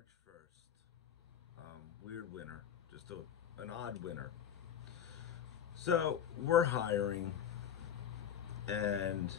March 1st. Um, weird winter, just a, an odd winter. So we're hiring, and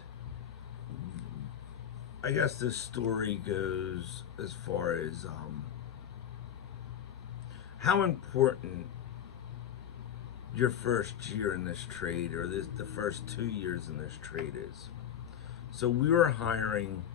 I guess this story goes as far as um, how important your first year in this trade or this, the first two years in this trade is. So we were hiring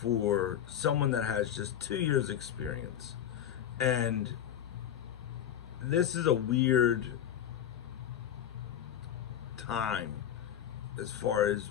for someone that has just two years experience. And this is a weird time as far as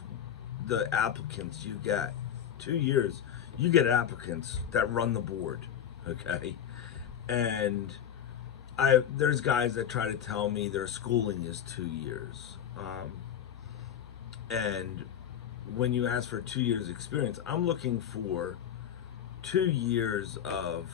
the applicants you get. Two years, you get applicants that run the board, okay? And I there's guys that try to tell me their schooling is two years. Um, and when you ask for two years experience, I'm looking for two years of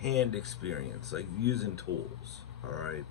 hand experience, like using tools. All right.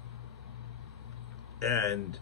And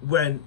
when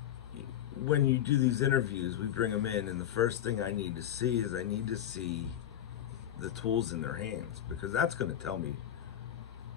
when you do these interviews, we bring them in, and the first thing I need to see is I need to see the tools in their hands because that's going to tell me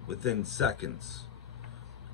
within seconds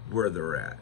where they're at.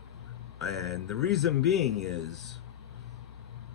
And the reason being is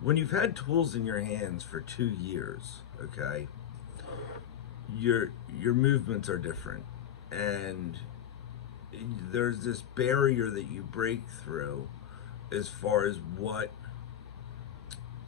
when you've had tools in your hands for two years, okay, your your movements are different, and there's this barrier that you break through as far as what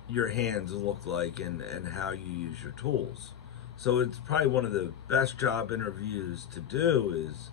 your hands look like and, and how you use your tools. So it's probably one of the best job interviews to do is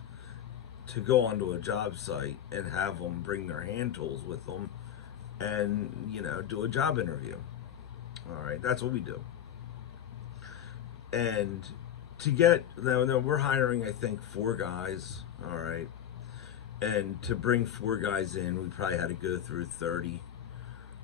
to go onto a job site and have them bring their hand tools with them and you know do a job interview. All right that's what we do. And to get now, now we're hiring i think four guys all right? And to bring four guys in we probably had to go through 30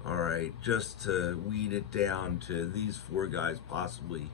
all right? Just to weed it down to these four guys possibly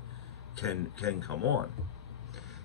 can can come on.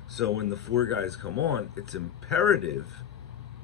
So when the four guys come on it's imperative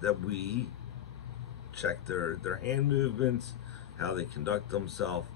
that we check their their hand movements how they conduct themselves,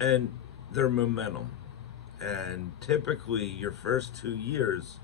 and their momentum. And typically, your first two years,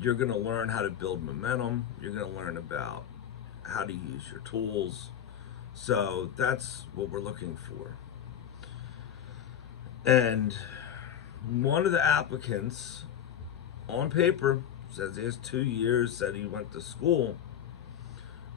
you're going to learn how to build momentum. You're going to learn about how to use your tools. So that's what we're looking for. And one of the applicants on paper says he has two years, said he went to school.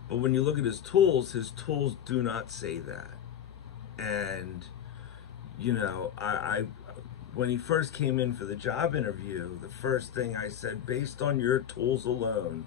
But when you look at his tools, his tools do not say that. And, you know, I, I when he first came in for the job interview, the first thing I said, based on your tools alone,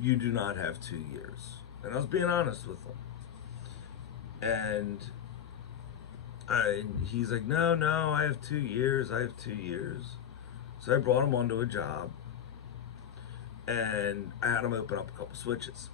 you do not have two years. And I was being honest with him. And I, he's like, no, no, I have two years. I have two years. So I brought him onto a job and I had him open up a couple switches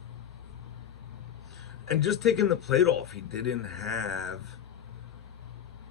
and just taking the plate off, he didn't have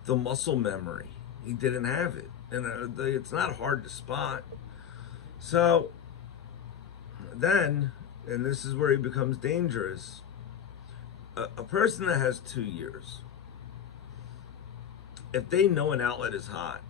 the muscle memory. He didn't have it, and uh, it's not hard to spot. So then, and this is where he becomes dangerous. A, a person that has two years, if they know an outlet is hot,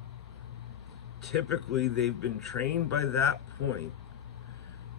typically they've been trained by that point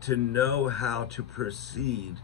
to know how to proceed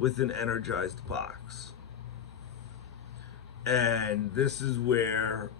with an energized box. And this is where,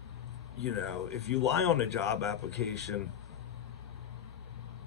you know, if you lie on a job application,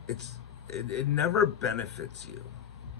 it's it, it never benefits you.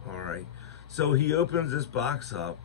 All right. So he opens this box up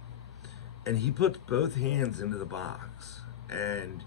and he puts both hands into the box. And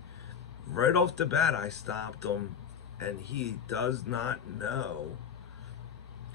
right off the bat, I stopped him, and he does not know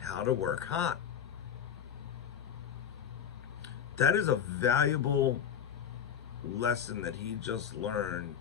how to work hot that is a valuable lesson that he just learned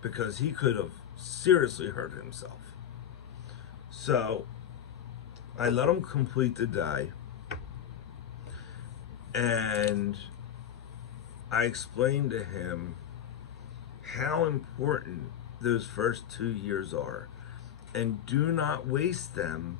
because he could have seriously hurt himself. So I let him complete the day and I explained to him how important those first two years are. And do not waste them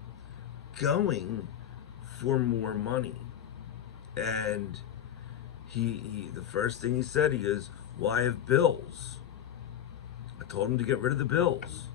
going for more money and he, he the first thing he said he goes well i have bills i told him to get rid of the bills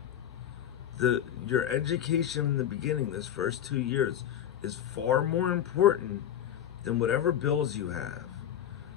the your education in the beginning, this first two years, is far more important than whatever bills you have.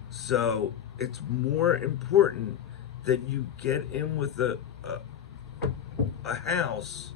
So it's more important that you get in with a a, a house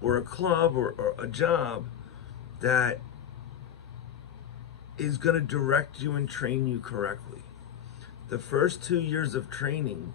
or a club or, or a job that is going to direct you and train you correctly. The first two years of training,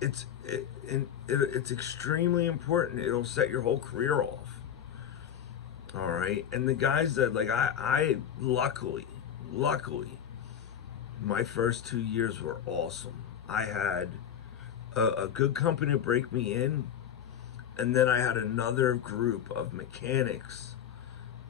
it's it, it, it's extremely important. It'll set your whole career off. All right, and the guys that like I, I luckily, luckily, my first two years were awesome. I had a, a good company to break me in, and then I had another group of mechanics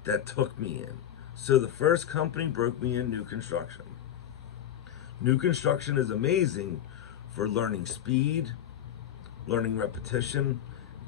that took me in. So the first company broke me in new construction. New construction is amazing for learning speed, learning repetition,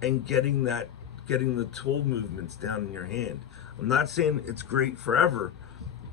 and getting that getting the tool movements down in your hand. I'm not saying it's great forever,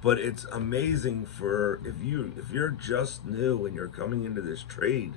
but it's amazing for if you if you're just new and you're coming into this trade,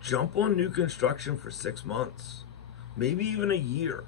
jump on new construction for 6 months, maybe even a year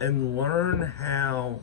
and learn how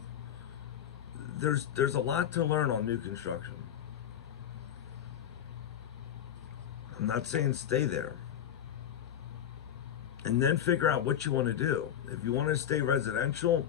there's there's a lot to learn on new construction. I'm not saying stay there. And then figure out what you want to do. If you want to stay residential,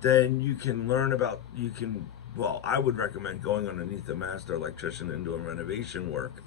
then you can learn about you can well, I would recommend going underneath a master electrician and doing renovation work.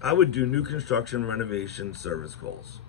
I would do new construction, renovation, service calls.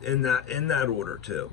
In that in that order too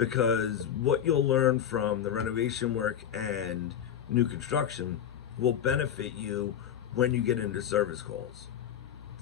because what you'll learn from the renovation work and new construction will benefit you when you get into service calls.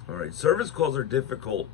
All right, service calls are difficult.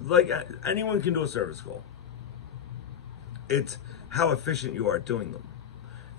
Like anyone can do a service call. It's how efficient you are doing them.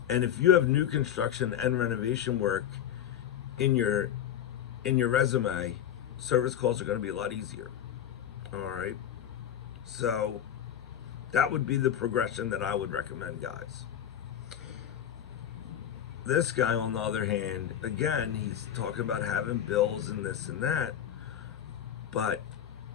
And if you have new construction and renovation work in your in your resume, service calls are going to be a lot easier. All right. So that would be the progression that I would recommend, guys. This guy, on the other hand, again, he's talking about having bills and this and that, but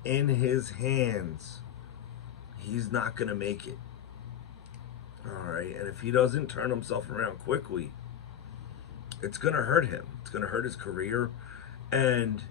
in his hands, he's not going to make it. All right. And if he doesn't turn himself around quickly, it's going to hurt him. It's going to hurt his career. And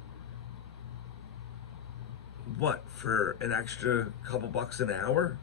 what for an extra couple bucks an hour?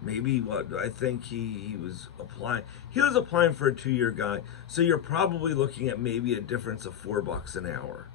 Maybe what i think he, he was applying he was applying for a two-year guy so you're probably looking at maybe a difference of four bucks an hour.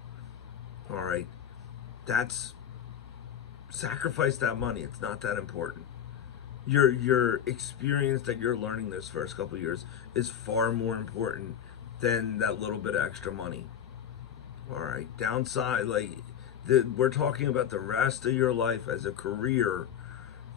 All right. That's sacrifice that money. It's not that important. Your your experience that you're learning those first couple years is far more important than that little bit of extra money. All right. Downside like the, we're talking about the rest of your life as a career,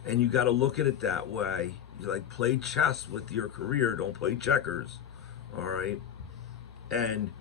and you got to look at it that way. You like play chess with your career, don't play checkers. All right, and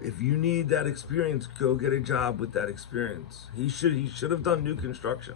if you need that experience, go get a job with that experience. He should he should have done new construction.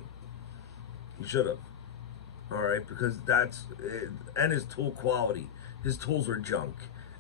He should have. All right, because that's eh, and his tool quality. His tools were junk,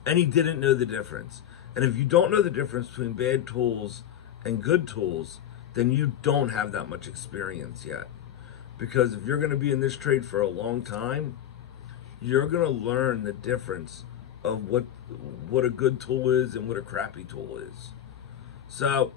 and he didn't know the difference. And if you don't know the difference between bad tools and good tools, then you don't have that much experience yet. Because if you're going to be in this trade for a long time, you're going to learn the difference of what what a good tool is and what a crappy tool is. So,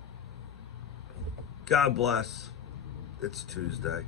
God bless. It's Tuesday.